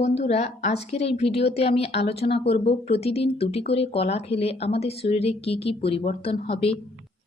বন্ধুরা, আজকের এই ভিডিওতে আমি আলোচনা করব প্রতিদিন দুটি করে কলা খেলে আমাদের শরীরে কি কি পরিবর্তন হবে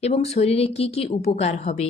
এবং শরীরে কি কি উপকার হবে।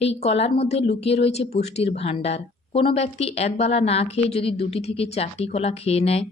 এই কলার মধ্যে লুকিয়ে রয়েছে পুষ্টির ভাণ্ডার। কোনো ব্যক্তি একবেলা না খেয়ে যদি দুটি থেকে চারটি কলা খেয়ে নেয়,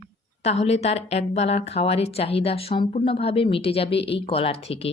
তাহলে তার একবেলার খাওয়ারের চাহিদা সম্পূর্ণভাবে মিটে যাবে এই কলার থেকে।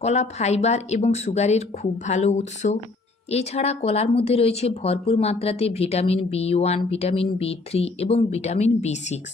কলা ফাইবার এবং সুগারের খুব ভালো উৎস। এছাড়া কলার মধ্যে রয়েছে ভরপুর মাত্রাতে vitamin B one, vitamin B three এবং ভিটামিন বি সিক্স।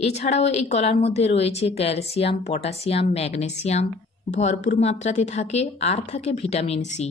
এছাড়াও এই কলার মধ্যে রয়েছে ক্যালসিয়াম, পটাশিয়াম, ম্যাগনেসিয়াম। ভরপুর মাত্রাতে থাকে আর থাকে ভিটামিন সি।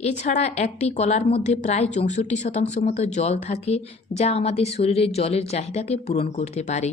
এছাড়া একটি কলার মধ্যে প্রায় চৌষট্টি শতাংশ মতো জল থাকে, যা আমাদের শরীরের জলের চাহিদাকে পূরণ করতে পারে।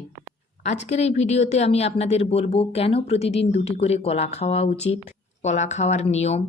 আজকের এই ভিডিওতে আমি আপনাদের বলব, কেন প্রতিদিন দুটি করে কলা খাওয়া উচিত? কলা খাওয়ার নিয়ম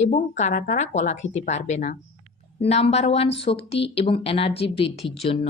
এবং কারা কারা কলা খেতে পারবে না। নাম্বার ওয়ান শক্তি এবং এনার্জি বৃদ্ধির জন্য।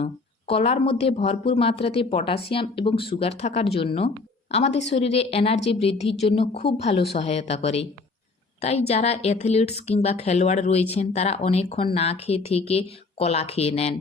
কলার মধ্যে ভরপুর মাত্রাতে পটাশিয়াম এবং সুগার থাকার জন্য আমাদের শরীরে এনার্জি বৃদ্ধির জন্য খুব ভালো সহায়তা করে। তাই যারা অ্যাথলিটস কিংবা খেলোয়াড় রয়েছেন, তারা অনেকক্ষণ না খেয়ে থেকে কলা খেয়ে নেন।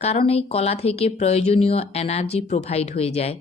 কারণ এই কলা থেকে প্রয়োজনীয় এনার্জি প্রোভাইড হয়ে যায়।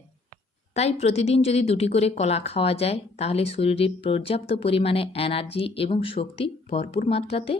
তাই প্রতিদিন যদি দুটি করে কলা খাওয়া যায়, তাহলে শরীরে পর্যাপ্ত পরিমাণে এনার্জি এবং শক্তি ভরপুর মাত্রাতে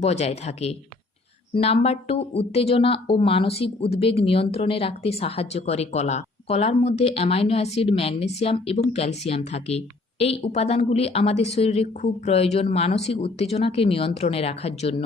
বজায় থাকে। নাম্বার টু, উত্তেজনা ও মানসিক উদ্বেগ নিয়ন্ত্রণে রাখতে সাহায্য করে কলা। কলার মধ্যে অ্যামাইনো অ্যাসিড, ম্যাগনেসিয়াম এবং ক্যালসিয়াম থাকে। এই উপাদানগুলি আমাদের শরীরে খুব প্রয়োজন মানসিক উত্তেজনাকে নিয়ন্ত্রণে রাখার জন্য।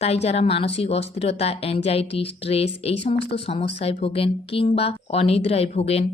তাই যারা মানসিক অস্থিরতা অ্যাংজাইটি স্ট্রেস এই সমস্ত সমস্যায় ভোগেন কিংবা অনিদ্রায় ভোগেন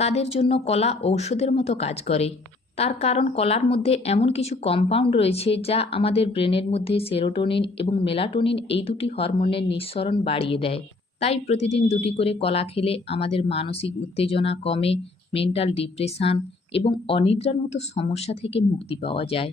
তাদের জন্য কলা ঔষধের মতো কাজ করে। তার কারণ কলার মধ্যে এমন কিছু কম্পাউন্ড রয়েছে যা আমাদের ব্রেনের মধ্যে সেরোটোনিন এবং মেলাটোনিন এই দুটি হরমোনের নিঃসরণ বাড়িয়ে দেয়। তাই প্রতিদিন দুটি করে কলা খেলে আমাদের মানসিক উত্তেজনা কমে মেন্টাল ডিপ্রেশান এবং অনিদ্রার মতো সমস্যা থেকে মুক্তি পাওয়া যায়।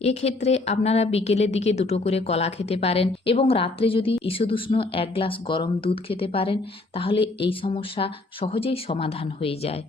এক্ষেত্রে আপনারা বিকেলের দিকে দুটো করে কলা খেতে পারেন এবং রাত্রে যদি ঈষদুষ্ণ এক গ্লাস গরম দুধ খেতে পারেন, তাহলে এই সমস্যা সহজেই সমাধান হয়ে যায়।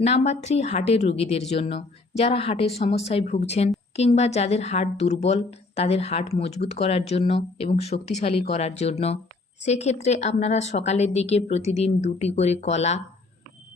নাম্বার থ্রি, হার্টের রুগীদের জন্য। যারা হার্টের সমস্যায় ভুগছেন কিংবা যাদের হার্ট দুর্বল, তাদের হার্ট মজবুত করার জন্য এবং শক্তিশালী করার জন্য। সেক্ষেত্রে আপনারা সকালের দিকে প্রতিদিন দুটি করে কলা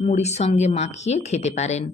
মুড়ির সঙ্গে মাখিয়ে খেতে পারেন।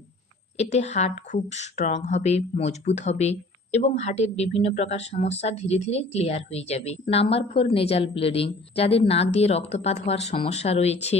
এতে হার্ট খুব স্ট্রং হবে, মজবুত হবে এবং হার্টের বিভিন্ন প্রকার সমস্যা ধীরে ধীরে ক্লিয়ার হয়ে যাবে। নাম্বার ফোর নেজাল ব্লিডিং যাদের নাক দিয়ে রক্তপাত হওয়ার সমস্যা রয়েছে,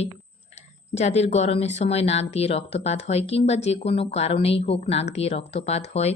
যাদের গরমের সময় নাক দিয়ে রক্তপাত হয় কিংবা যে কোনো কারণেই হোক নাক দিয়ে রক্তপাত হয়,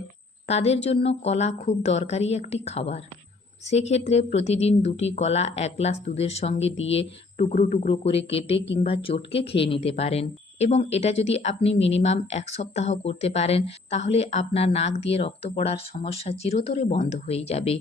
তাদের জন্য কলা খুব দরকারি একটি খাবার। সেক্ষেত্রে প্রতিদিন দুটি কলা এক গ্লাস দুধের সঙ্গে দিয়ে টুকরো টুকরো করে কেটে কিংবা চটকে খেয়ে নিতে পারেন। এবং এটা যদি আপনি মিনিমাম এক সপ্তাহ করতে পারেন, তাহলে আপনার নাক দিয়ে রক্ত পড়ার সমস্যা চিরতরে বন্ধ হয়ে যাবে।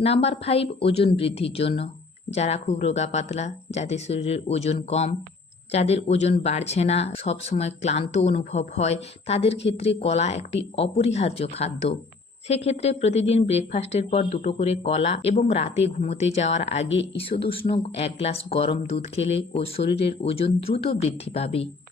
নাম্বার ফাইভ ওজন বৃদ্ধির জন্য। যারা খুব রোগা পাতলা, যাদের শরীরের ওজন কম, যাদের ওজন বাড়ছে না সব সময় ক্লান্ত অনুভব হয়, তাদের ক্ষেত্রে কলা একটি অপরিহার্য খাদ্য। সেক্ষেত্রে প্রতিদিন ব্রেকফাস্টের পর দুটো করে কলা এবং রাতে ঘুমোতে যাওয়ার আগে ঈষদুষ্ণ এক গ্লাস গরম দুধ খেলে ও শরীরের ওজন দ্রুত বৃদ্ধি পাবে।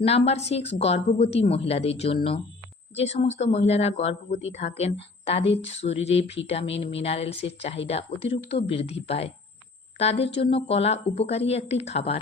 নাম্বার সিক্স গর্ভবতী মহিলাদের জন্য। যে সমস্ত মহিলারা গর্ভবতী থাকেন, তাদের শরীরে ভিটামিন মিনারেলসের চাহিদা অতিরিক্ত বৃদ্ধি পায়। তাদের জন্য কলা উপকারী একটি খাবার।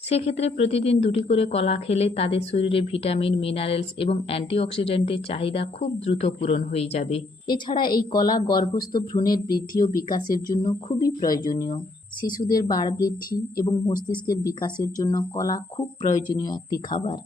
সেক্ষেত্রে প্রতিদিন দুটি করে কলা খেলে তাদের শরীরে ভিটামিন মিনারেলস এবং অ্যান্টিঅক্সিডেন্টের চাহিদা খুব দ্রুত পূরণ হয়ে যাবে। এছাড়া এই কলা গর্ভস্থ ভ্রূণের বৃদ্ধি ও বিকাশের জন্য খুবই প্রয়োজনীয়। শিশুদের বাড় বৃদ্ধি এবং মস্তিষ্কের বিকাশের জন্য কলা খুব প্রয়োজনীয় একটি খাবার।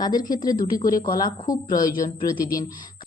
তাদের ক্ষেত্রে দুটি করে কলা খুব প্রয়োজন প্রতিদিন,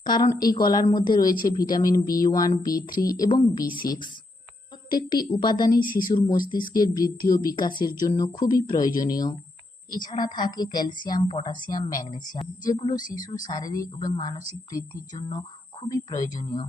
কারণ এই কলার মধ্যে রয়েছে vitamin B one, B three এবং বি সিক্স। প্রত্যেকটি উপাদানই শিশুর মস্তিষ্কের বৃদ্ধি ও বিকাশের জন্য খুবই প্রয়োজনীয়। এছাড়া থাকে ক্যালসিয়াম, পটাশিয়াম, ম্যাগনেসিয়াম, যেগুলো শিশুর শারীরিক এবং মানসিক বৃদ্ধির জন্য খুবই প্রয়োজনীয়।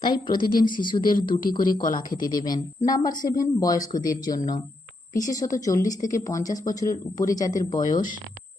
তাই প্রতিদিন শিশুদের দুটি করে কলা খেতে দেবেন। নাম্বার সেভেন, বয়স্কদের জন্য। বিশেষত চল্লিশ থেকে পঞ্চাশ বছরের উপরে যাদের বয়স,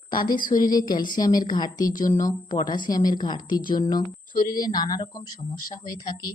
তাদের শরীরে ক্যালসিয়ামের ঘাটতির জন্য, পটাশিয়ামের ঘাটতির জন্য শরীরে নানা রকম সমস্যা হয়ে থাকে।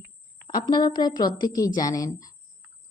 আপনারা প্রায় প্রত্যেকেই জানেন,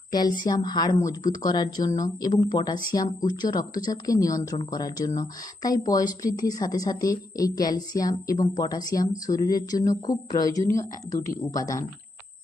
ক্যালসিয়াম হাড় মজবুত করার জন্য এবং পটাশিয়াম উচ্চ রক্তচাপকে নিয়ন্ত্রণ করার জন্য। তাই বয়স বৃদ্ধির সাথে সাথে এই ক্যালসিয়াম এবং পটাশিয়াম শরীরের জন্য খুব প্রয়োজনীয় দুটি উপাদান।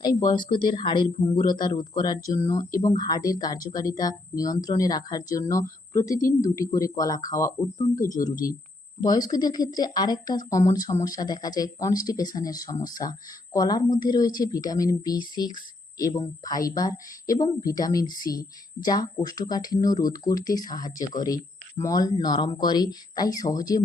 তাই বয়স্কদের হাড়ের ভঙ্গুরতা রোধ করার জন্য এবং হাড়ের কার্যকারিতা নিয়ন্ত্রণে রাখার জন্য প্রতিদিন দুটি করে কলা খাওয়া অত্যন্ত জরুরি। বয়স্কদের ক্ষেত্রে আরেকটা কমন সমস্যা দেখা যায় কনস্টিপেশনের সমস্যা। কলার মধ্যে রয়েছে ভিটামিন বি সিক্স এবং ফাইবার এবং ভিটামিন সি যা কোষ্ঠকাঠিন্য রোধ করতে সাহায্য করে। মল নরম করে, তাই সহজে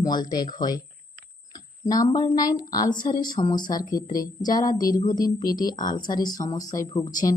মলত্যাগ হয়। নাম্বার নাইন, আলসারের সমস্যার ক্ষেত্রে যারা দীর্ঘদিন পেটে আলসারের সমস্যায় ভুগছেন,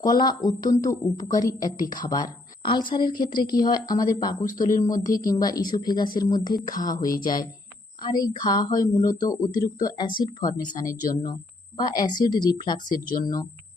কলা অত্যন্ত উপকারী একটি খাবার। আলসারের ক্ষেত্রে কি হয়, আমাদের পাকস্থলীর মধ্যে কিংবা ইসোফেগাসের মধ্যে ঘা হয়ে যায়। আর এই ঘা হয় মূলত অতিরিক্ত অ্যাসিড ফর্মেশনের জন্য বা অ্যাসিড রিফ্লাক্সের জন্য।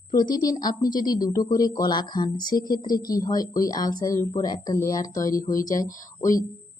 প্রতিদিন আপনি যদি দুটো করে কলা খান, সেক্ষেত্রে কি হয়, ওই আলসারের উপর একটা লেয়ার তৈরি হয়ে যায়, ওই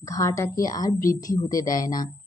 ঘাটাকে আর বৃদ্ধি হতে দেয় না।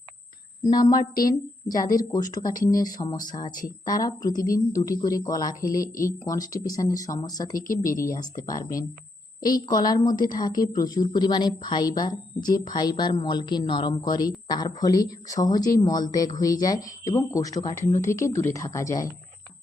নাম্বার টেন যাদের কোষ্ঠকাঠিন্যের সমস্যা আছে, তারা প্রতিদিন দুটি করে কলা খেলে এই কনস্টিপেশনের সমস্যা থেকে বেরিয়ে আসতে পারবেন। এই কলার মধ্যে থাকে প্রচুর পরিমাণে ফাইবার যে ফাইবার মলকে নরম করে, তার ফলে সহজেই মল ত্যাগ হয়ে যায় এবং কোষ্ঠকাঠিন্য থেকে দূরে থাকা যায়।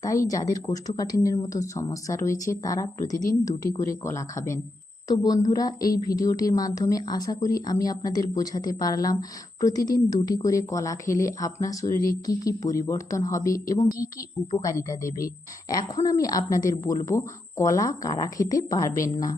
তাই যাদের কোষ্ঠকাঠিন্যের মতো সমস্যা রয়েছে, তারা প্রতিদিন দুটি করে কলা খাবেন। তো বন্ধুরা, এই ভিডিওটির মাধ্যমে আশা করি আমি আপনাদের বোঝাতে পারলাম প্রতিদিন দুটি করে কলা খেলে আপনার শরীরে কি কি পরিবর্তন হবে এবং কি কি উপকারিতা দেবে। এখন আমি আপনাদের বলব, কলা কারা খেতে পারবেন না?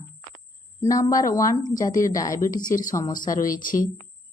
নাম্বার ওয়ান, যাদের ডায়াবেটিসের সমস্যা রয়েছে,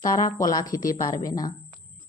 তারা কলা খেতে পারবে না।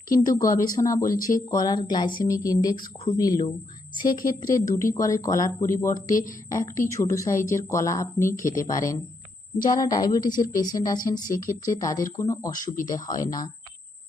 কিন্তু গবেষণা বলছে, কলার গ্লাইসেমিক ইন্ডেক্স খুবই লো সেক্ষেত্রে দুটি করে কলার পরিবর্তে একটি ছোট সাইজের কলা আপনি খেতে পারেন। যারা ডায়াবেটিসের পেশেন্ট আছেন, সেক্ষেত্রে তাদের কোনো অসুবিধে হয় না।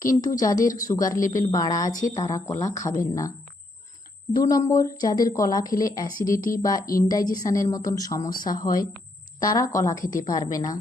কিন্তু যাদের সুগার লেভেল বাড়া আছে, তারা কলা খাবেন না। দু নম্বর, যাদের কলা খেলে অ্যাসিডিটি বা ইনডাইজেশনের মতন সমস্যা হয়, তারা কলা খেতে পারবে না।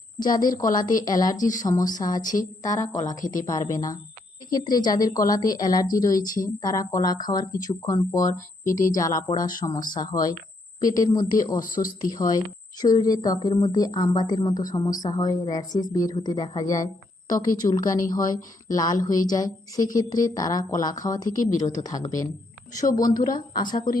যাদের কলাতে অ্যালার্জির সমস্যা আছে, তারা কলা খেতে পারবে না। সেক্ষেত্রে যাদের কলাতে অ্যালার্জি রয়েছে, তারা কলা খাওয়ার কিছুক্ষণ পর পেটে জ্বালা পড়ার সমস্যা হয়, পেটের মধ্যে অস্বস্তি হয় শরীরে ত্বকের মধ্যে আমবাতের মতো সমস্যা হয়, র্যাশেস বের হতে দেখা যায়। ত্বকে চুলকানি হয়, লাল হয়ে যায়, সেক্ষেত্রে তারা কলা খাওয়া থেকে বিরত থাকবেন। সো বন্ধুরা, আশা করি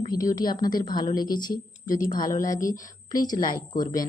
ভিডিওটি আপনাদের ভালো লেগেছে। যদি ভালো লাগে প্লিজ লাইক করবেন।